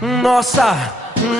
Nossa,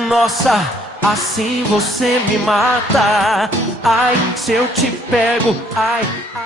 nossa, assim você me mata. Ai, se eu te pego, ai, ai.